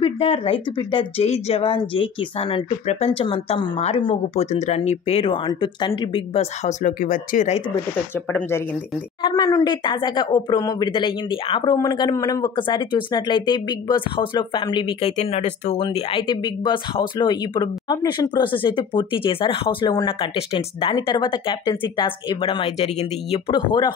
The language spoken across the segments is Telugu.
బిడ్డ రైతు బిడ్డ జై జవాన్ జై కిసాన్ అంటూ ప్రపంచమంతా మారుమోగిపోతుందిరా నీ పేరు అంటూ తండ్రి బిగ్ బాస్ హౌస్లోకి వచ్చి రైతు బిడ్డతో చెప్పడం జరిగింది. శర్మ నుండి తాజాగా ఓ ప్రోమో విడుదలయ్యింది. ఆ ప్రోమోను కానీ మనం ఒక్కసారి చూసినట్లయితే బిగ్ బాస్ హౌస్లో ఫ్యామిలీ వీక్ అయితే నడుస్తూ ఉంది. అయితే బిగ్ బాస్ హౌస్లో ఇప్పుడు నామినేషన్ ప్రాసెస్ అయితే పూర్తి చేశారు హౌస్లో ఉన్న కంటెస్టెంట్స్. దాని తర్వాత క్యాప్టెన్సీ టాస్క్ ఇవ్వడం అయితే జరిగింది. ఎప్పుడు హోరా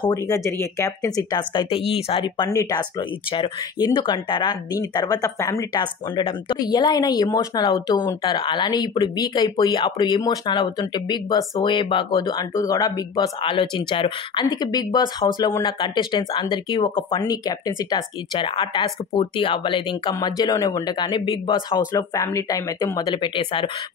హోరీగా జరిగే క్యాప్టెన్సీ టాస్క్ అయితే ఈసారి పన్నీ టాస్క్లో ఇచ్చారు. ఎందుకంటారా? దీని తర్వాత ఫ్యామిలీ టాస్క్ ఉండడంతో ఎలా అయినా ఎమోషనల్ అవుతూ ఉంటారు. అలానే ఇప్పుడు వీక్ అయిపోయి అప్పుడు ఎమోషనల్ అవుతుంటే బిగ్ బాస్ సోయే బాగోదు అంటూ కూడా బిగ్ బాస్ ఆలోచించారు. అందుకే బిగ్ బాస్ హౌస్ హౌస్లో ఉన్న కంటెస్టెంట్స్ అందరికీ ఒక ఫన్నీ క్యాప్టెన్సీ టాస్క్ ఇచ్చారు. ఆ టాస్క్ పూర్తి అవ్వలేదు. ఇంకా మధ్యలోనే ఉండగానే బిగ్ బాస్ హౌస్లో ఫ్యామిలీ టైం అయితే మొదలు పెట్టేశారు.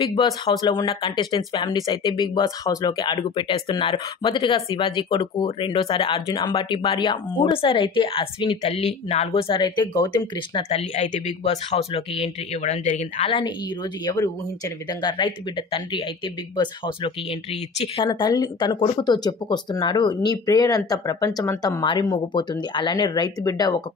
బిగ్ బాస్ హౌస్లో ఉన్న కంటెస్టెంట్స్ ఫ్యామిలీస్ అయితే బిగ్ బాస్ హౌస్లోకి అడుగు పెట్టేస్తున్నారు. మొదటిగా శివాజీ కొడుకు రెండోసారి అర్జున్ అంబాటి భార్య మూడోసారి అయితే అశ్విని తల్లి నాలుగోసారి అయితే గౌతమ్ కృష్ణ తల్లి అయితే బిగ్ బాస్ హౌస్లోకి ఎంట్రీ ఇవ్వడం జరిగింది. అలానే ఈ రోజు ఎవరు ఊహించని విధంగా రైతు బిడ్డ తండ్రి అయితే బిగ్ బాస్ హౌస్లోకి ఎంట్రీ ఇచ్చి తన తల్లి తన కొడుకుతో చెప్పుకొస్తున్నాడు. నీ ప్రేయర్ అంతా ప్రపంచమంతా మారిమోగిపోతుంది అలానే రైతు బిడ్డ ఒక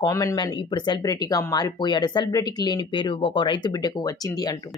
కామన్ మ్యాన్ ఇప్పుడు సెలబ్రిటీగా మారిపోయాడు. సెలబ్రిటీకి లేని పేరు ఒక రైతు బిడ్డకు వచ్చింది అంటూ